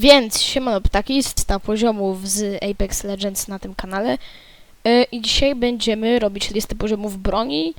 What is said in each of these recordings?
Więc siemano ptaki, 100 poziomów z Apex Legends na tym kanale E, i dzisiaj będziemy robić listę poziomów broni.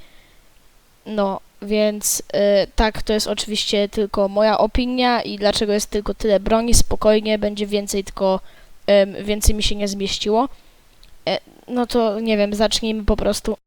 No, więc e, tak, to jest oczywiście tylko moja opinia i dlaczego jest tylko tyle broni, spokojnie, będzie więcej, tylko em, więcej mi się nie zmieściło. E, no to nie wiem, zacznijmy po prostu.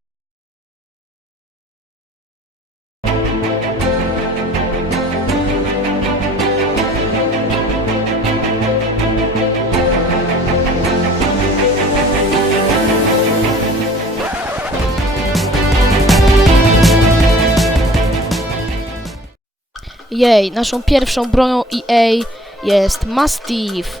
Jej, naszą pierwszą bronią EA jest Mastiff.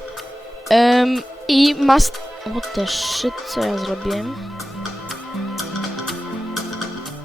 Em, I Mast... What the shit, co ja zrobiłem?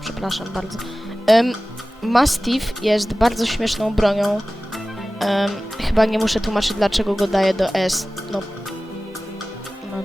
Przepraszam bardzo. Um, Mastiff jest bardzo śmieszną bronią. Em, chyba nie muszę tłumaczyć, dlaczego go daję do S. No, no,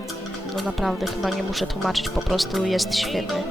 no naprawdę, chyba nie muszę tłumaczyć, po prostu jest świetny.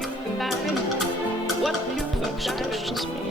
Większy to jeszcze zmienię.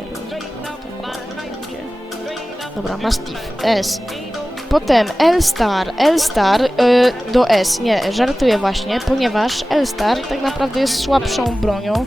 Dobra, Mastiff, S. Potem L-Star, L-Star y, do S. Nie, żartuję właśnie, ponieważ L-Star tak naprawdę jest słabszą bronią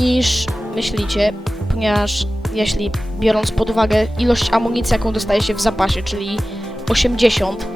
niż myślicie, ponieważ jeśli biorąc pod uwagę ilość amunicji, jaką dostaje się w zapasie, czyli 80,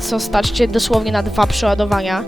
co stać się dosłownie na dwa przeładowania,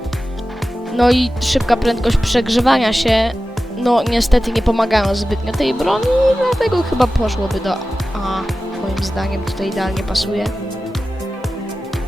no i szybka prędkość przegrzewania się, no niestety nie pomagają zbytnio tej broni, dlatego chyba poszłoby do A. Moim zdaniem tutaj idealnie pasuje.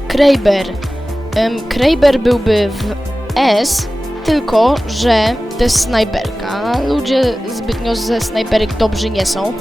Kraber. Um, Kraber byłby w S, tylko że to jest snajperka. Ludzie zbytnio ze snajperek dobrzy nie są.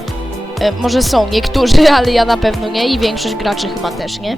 Może są niektórzy, ale ja na pewno nie i większość graczy chyba też nie.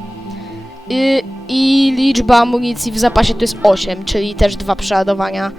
I, I liczba amunicji w zapasie to jest 8, czyli też dwa przeładowania.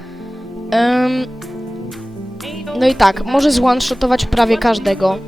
Em, no i tak, może zone-shotować prawie każdego.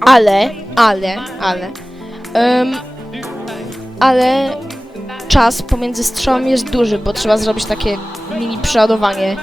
Ale, ale, ale. em, ale czas pomiędzy strzałami jest duży, bo trzeba zrobić takie mini przeładowanie.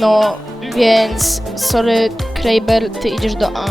No, więc sorry, Kraber, ty idziesz do A.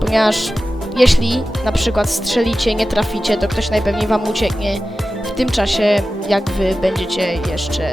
Ponieważ jeśli na przykład strzelicie, nie traficie, to ktoś najpewniej wam ucieknie w tym czasie, jak wy będziecie jeszcze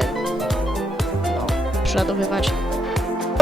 no, przeładowywać.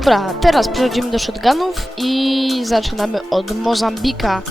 Dobra, teraz przechodzimy do shotgunów i zaczynamy od Mozambika.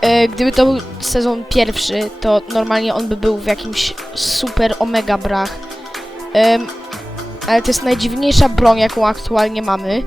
E, gdyby to był sezon pierwszy, to normalnie on by był w jakimś super omega brach. Ale to jest najdziwniejsza broń, jaką aktualnie mamy,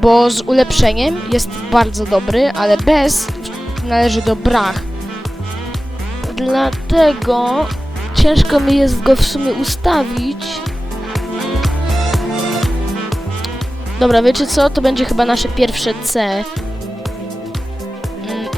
bo z ulepszeniem jest bardzo dobry, ale bez należy do brach. Dlatego ciężko mi jest go w sumie ustawić. Dobra, wiecie co? To będzie chyba nasze pierwsze C. Mm,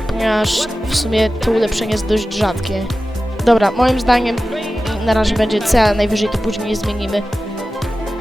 Ponieważ w sumie to ulepszenie jest dość rzadkie. Dobra, moim zdaniem na razie będzie C, ale najwyżej to później zmienimy.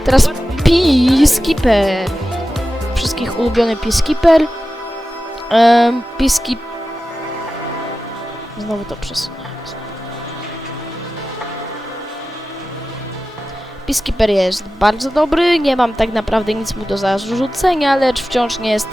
Teraz Peacekeeper. Wszystkich ulubiony Peacekeeper. Um, Peacekeeper... Znowu to Peacekeeper jest bardzo dobry, nie mam tak naprawdę nic mu do zarzucenia, lecz wciąż nie jest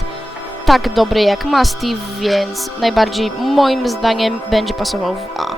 tak dobry jak Mastiff, więc najbardziej moim zdaniem będzie pasował w A.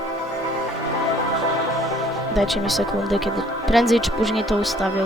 Dajcie mi sekundę, kiedy prędzej czy później to ustawię,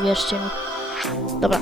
uwierzcie mi. Dobra.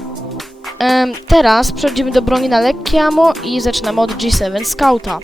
Teraz przechodzimy do broni na lekkie ammo i zaczynamy od G7 Scouta.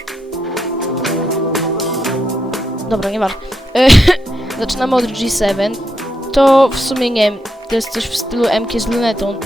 Dobra, nieważne. E, zaczynamy od G7. To w sumie nie wiem, to jest coś w stylu MK z lunetą.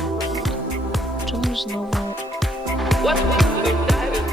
Czemu znowu?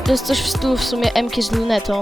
To jest coś w stylu w sumie MK z lunetą.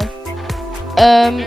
Em,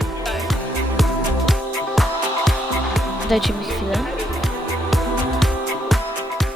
dajcie mi chwilę.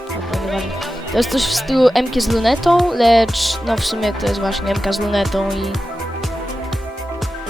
Dobra, nieważne. To jest coś w stylu MK z lunetą, lecz no w sumie to jest właśnie MK z lunetą i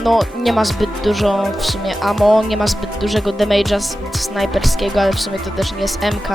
no nie ma zbyt dużo w sumie ammo, nie ma zbyt dużego damage'a snajperskiego, ale w sumie to też nie jest MK.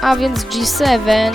A więc G7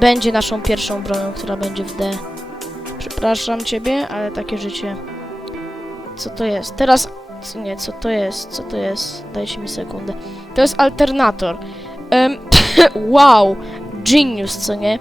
będzie naszą pierwszą bronią, która będzie w D. Przepraszam ciebie, ale takie życie. Co to jest? Teraz... Nie, co to jest? Co to jest? Dajcie mi sekundę. To jest alternator. Em, wow! Genius, co nie?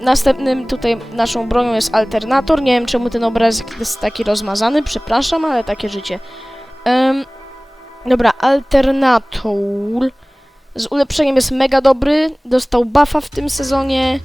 Następnym tutaj naszą bronią jest alternator. Nie wiem czemu ten obrazek jest taki rozmazany, przepraszam, ale takie życie. Dobra, alternator z ulepszeniem jest mega dobry. Dostał buffa w tym sezonie.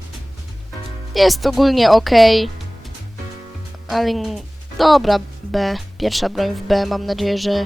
Jest ogólnie ok. Ale dobra, B. Pierwsza broń w B. Mam nadzieję, że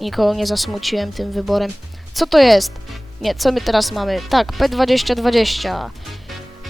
nikogo nie zasmuciłem tym wyborem. Co to jest? Nie, co my teraz mamy? Tak, P2020.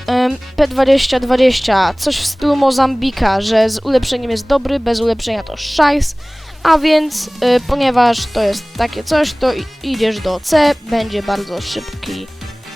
Em, P2020, coś w stylu Mozambika, że z ulepszeniem jest dobry, bez ulepszenia to szajs, a więc y, ponieważ to jest takie coś, to idziesz do C, będzie bardzo szybki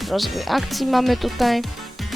rozwój akcji mamy tutaj.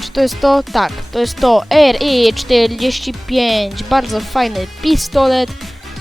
Czy to jest to? Tak, to jest to RI-45, bardzo fajny pistolet,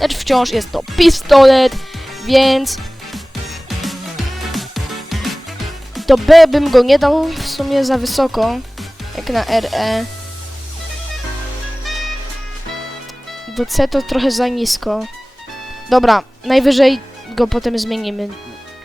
lecz wciąż jest to pistolet, więc do B bym go nie dał w sumie za wysoko, jak na RE. Do C to trochę za nisko. Dobra, najwyżej go potem zmienimy.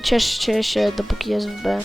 Cieszcie się, dopóki jest w B.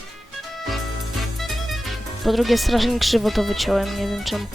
Po drugie, strasznie krzywo to wyciąłem, nie wiem czemu.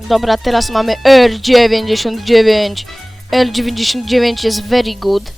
Dobra, teraz mamy R99. R99 jest very good.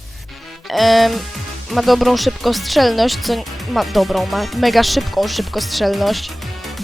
Ma dobrą szybkostrzelność, co ma dobrą, ma mega szybką szybkostrzelność,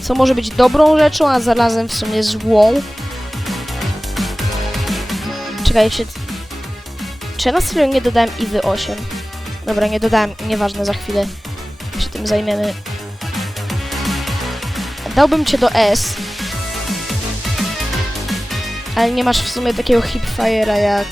co może być dobrą rzeczą, a zarazem w sumie złą. Czekajcie, czy ja na serio nie dodałem IWY 8? Dobra, nie dodałem, nieważne, za chwilę się tym zajmiemy. Dałbym cię do S. Ale nie masz w sumie takiego hipfire'a jak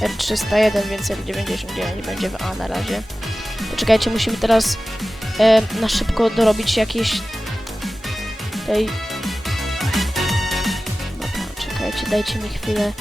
R301, więc R99 będzie w A na razie. Poczekajcie, musimy teraz e, na szybko dorobić jakieś tej... Dobra, czekajcie, dajcie mi chwilę.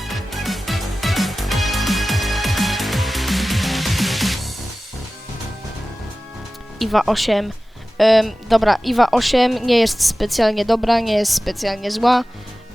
Iwa 8. Em, dobra, Iwa 8 nie jest specjalnie dobra, nie jest specjalnie zła.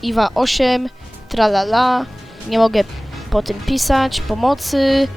Iwa 8, tralala, nie mogę po tym pisać, pomocy,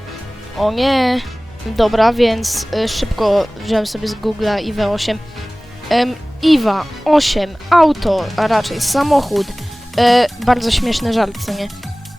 o nie. Dobra, więc y, szybko wziąłem sobie z Google'a Iwa 8. Em, Iwa 8, auto, a raczej samochód. E, bardzo śmieszny żart, co nie?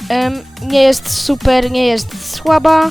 Em, nie jest super, nie jest słaba.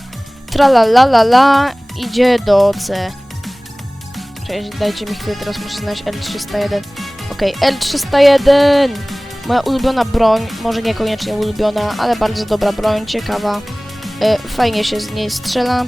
Tralalalala, idzie do C. Cześć, dajcie mi chwilę, teraz muszę znaleźć L301. Okej, L301! Moja ulubiona broń, może niekoniecznie ulubiona, ale bardzo dobra broń, ciekawa. E, fajnie się z niej strzela.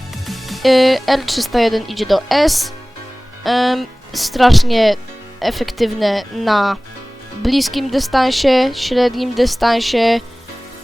E, L301 idzie do S. Em, strasznie efektywne na bliskim dystansie, średnim dystansie,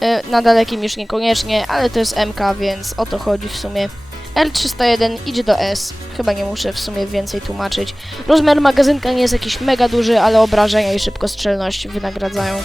e, na dalekim już niekoniecznie, ale to jest MK, więc o to chodzi w sumie. L301 idzie do S. Chyba nie muszę w sumie więcej tłumaczyć. Rozmiar magazynka nie jest jakiś mega duży, ale obrażenia i szybkostrzelność wynagradzają.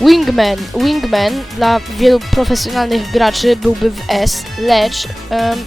Wingman. Wingman dla wielu profesjonalnych graczy byłby w S, lecz em,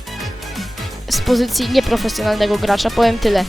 z pozycji nieprofesjonalnego gracza powiem tyle.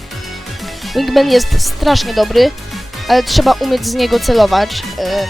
Wingman jest strasznie dobry, ale trzeba umieć z niego celować. Em,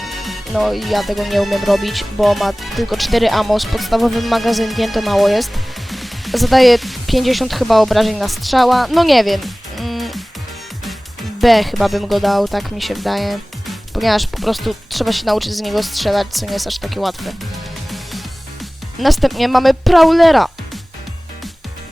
no i ja tego nie umiem robić, bo ma tylko 4 ammo z podstawowym magazynkiem, to mało jest zadaje 50 chyba obrażeń na strzała. No nie wiem. Mm, B chyba bym go dał, tak mi się wydaje. Ponieważ po prostu trzeba się nauczyć z niego strzelać, co nie jest aż takie łatwe. Następnie mamy Prowlera.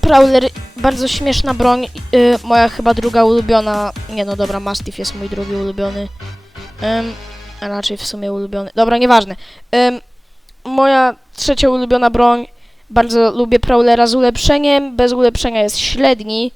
Prowler, bardzo śmieszna broń. Yy, moja chyba druga ulubiona. Nie no dobra, Mastiff jest mój drugi ulubiony. Ym, a raczej w sumie ulubiony. Dobra, nieważne. Moja trzecia ulubiona broń bardzo lubię Prowlera z ulepszeniem. Bez ulepszenia jest średni.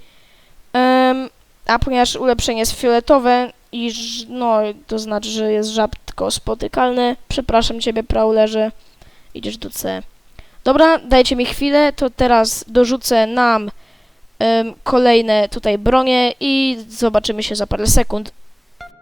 Em, a ponieważ ulepszenie jest fioletowe i no, to znaczy, że jest rzadko spotykalne. Przepraszam ciebie, Prowlerze. Idziesz do C. Dobra, dajcie mi chwilę, to teraz dorzucę nam kolejne tutaj bronie i zobaczymy się za parę sekund.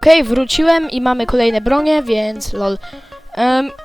Okej, wróciłem i mamy kolejne bronie, więc lol.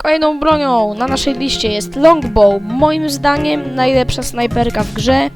Kolejną bronią na naszej liście jest Longbow. Moim zdaniem najlepsza snajperka w grze.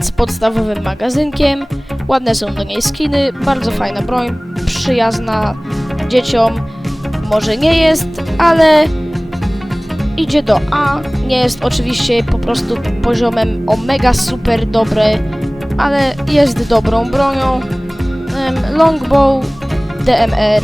Z podstawowym magazynkiem. Ładne są do niej skiny. Bardzo fajna broń. Przyjazna dzieciom. Może nie jest, ale idzie do A. Nie jest oczywiście po prostu poziomem omega super dobre, ale jest dobrą bronią. Longbow DMR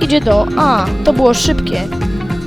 idzie do... A, to było szybkie.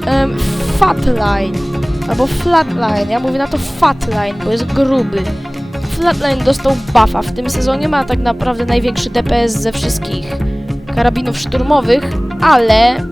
Um, fatline. Albo flatline. Ja mówię na to fatline, bo jest gruby. Flatline dostał buffa. W tym sezonie ma tak naprawdę największy DPS ze wszystkich karabinów szturmowych, ale em,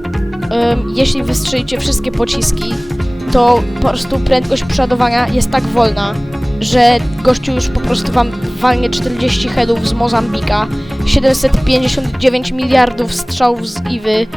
jeśli wystrzelicie wszystkie pociski, to po prostu prędkość przeładowania jest tak wolna, że gościu już po prostu wam walnie 40 headów z Mozambika, 759 miliardów strzałów z Iwy,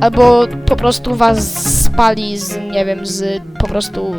albo po prostu was spali z, nie wiem, z po prostu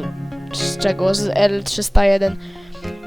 z czego, z L301.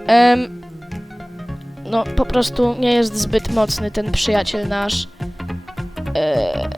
Em, no, po prostu nie jest zbyt mocny ten przyjaciel nasz. Eee,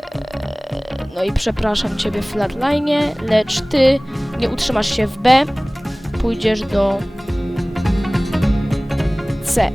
no i przepraszam ciebie flatline, lecz ty nie utrzymasz się w B, pójdziesz do C.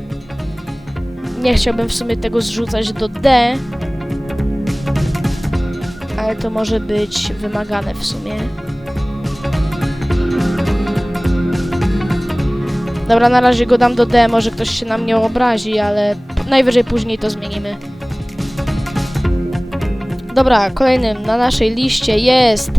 Nie chciałbym w sumie tego zrzucać do D, ale to może być wymagane w sumie. Dobra, na razie go dam do D, może ktoś się na mnie obrazi, ale najwyżej później to zmienimy. Dobra, kolejnym na naszej liście jest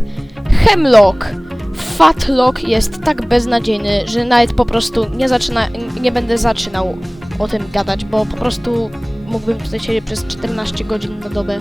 Hemlock. Fatlock jest tak beznadziejny, że nawet po prostu nie zaczyna, nie będę zaczynał o tym gadać, bo po prostu mógłbym tutaj siedzieć przez 14 godzin na dobę.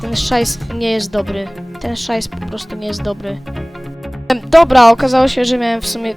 Ten szajs nie jest dobry. Ten szajs po prostu nie jest dobry. Dobra, okazało się, że miałem w sumie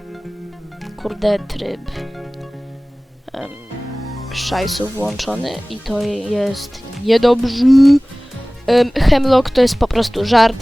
kurde tryb szajsu włączony i to jest niedobrze. Em, Hemlock to jest po prostu żart.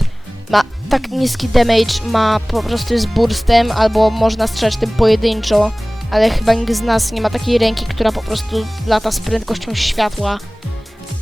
Ma tak niski damage, ma po prostu jest burstem, albo można strzelać tym pojedynczo, ale chyba nikt z nas nie ma takiej ręki, która po prostu lata z prędkością światła,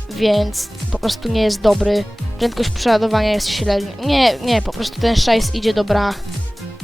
więc po prostu nie jest dobry. Prędkość przeładowania jest średnia. Nie, nie, po prostu ten szajs idzie do brach.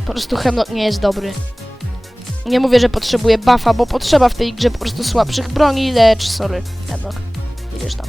Po prostu Hemlock nie jest dobry. Nie mówię, że potrzebuje buffa, bo potrzeba w tej grze po prostu słabszych broni, lecz sorry, Hemlock, tam.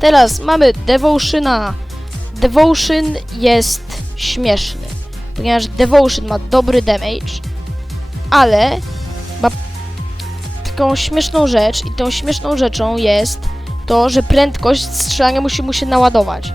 Teraz mamy Devotiona. Devotion jest śmieszny, ponieważ Devotion ma dobry damage, ale ma taką śmieszną rzecz i tą śmieszną rzeczą jest to, że prędkość strzelania musi mu się naładować.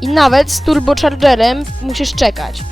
I nawet z turbochargerem musisz czekać.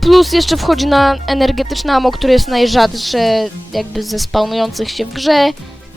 Plus jeszcze wchodzi na energetyczne ammo, które jest najrzadsze jakby ze spawnujących się w grze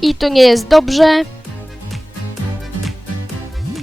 i to nie jest dobrze.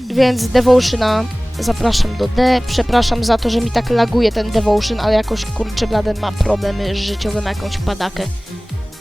Więc Devotioona zapraszam do D. Przepraszam za to, że mi tak laguje ten Devotion, ale jakoś kurczę blade ma problemy życiowe, ma jakąś padakę.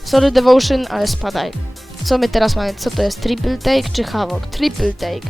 Sorry Devotion, ale spadaj. Co my teraz mamy? Co to jest? Triple take czy Havoc? Triple take.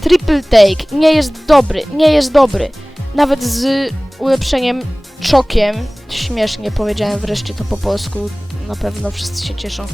Triple take nie jest dobry, nie jest dobry. Nawet z ulepszeniem czokiem, śmiesznie powiedziałem wreszcie to po polsku, na pewno wszyscy się cieszą.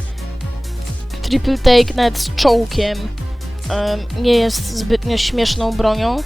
Triple take nawet z czołkiem em, nie jest zbytnio śmieszną bronią.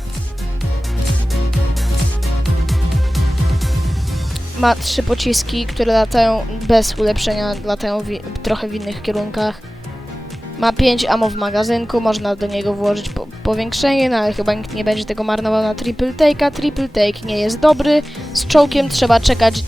Ma trzy pociski, które latają bez ulepszenia, latają trochę w innych kierunkach. Ma 5 ammo w magazynku, można do niego włożyć po powiększenie, no ale chyba nikt nie będzie tego marnował na triple take'a. Triple take nie jest dobry. Z czołkiem trzeba czekać.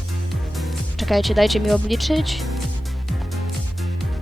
Czekajcie, dajcie mi obliczyć.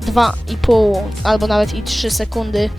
2,5 albo nawet i 3 sekundy,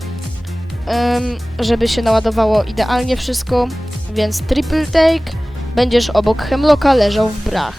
żeby się naładowało idealnie wszystko. Więc triple take będziesz obok Hemlocka leżał w brach.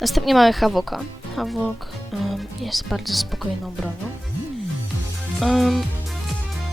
Następnie mamy Havoka. Havok em, jest bardzo spokojną bronią. Um,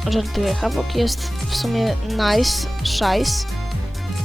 żartuję, Havok jest w sumie nice, szajs.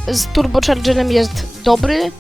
Z turbochargerem jest dobry.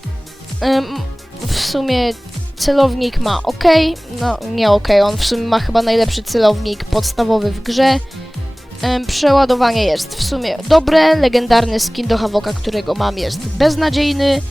Em, w sumie celownik ma ok, no nie ok, on w sumie ma chyba najlepszy celownik podstawowy w grze. Przeładowanie jest w sumie dobre, legendarny skin do Havoka, którego mam jest beznadziejny,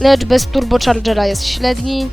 lecz bez turbochargera jest średni.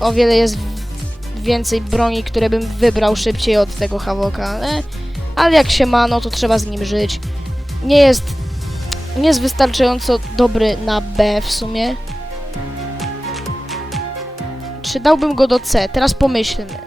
O wiele jest więcej broni, które bym wybrał szybciej od tego Havoka, ale, ale jak się ma, no to trzeba z nim żyć. Nie jest, nie jest wystarczająco dobry na B w sumie. Czy dałbym go do C? Teraz pomyślmy.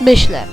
Myślę.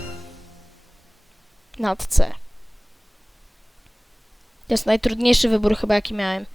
Nad C. Jest najtrudniejszy wybór chyba jaki miałem.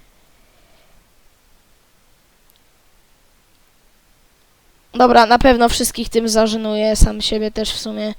Dobra, na pewno wszystkich tym zażenuję, sam siebie też w sumie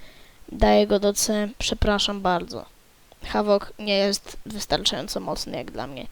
daję go do C. Przepraszam bardzo. Havok nie jest wystarczająco mocny jak dla mnie.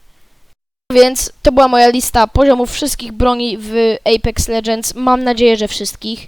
Więc to była moja lista poziomów wszystkich broni w Apex Legends. Mam nadzieję, że wszystkich.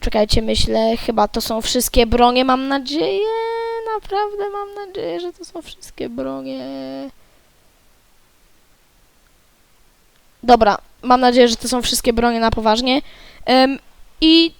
Czekajcie, myślę, chyba to są wszystkie bronie, mam nadzieję. Naprawdę mam nadzieję, że to są wszystkie bronie. Dobra, mam nadzieję, że to są wszystkie bronie na poważnie. Em, I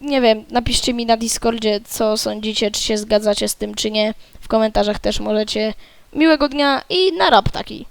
nie wiem, napiszcie mi na Discordzie, co sądzicie, czy się zgadzacie z tym, czy nie. W komentarzach też możecie. Miłego dnia i na rap taki.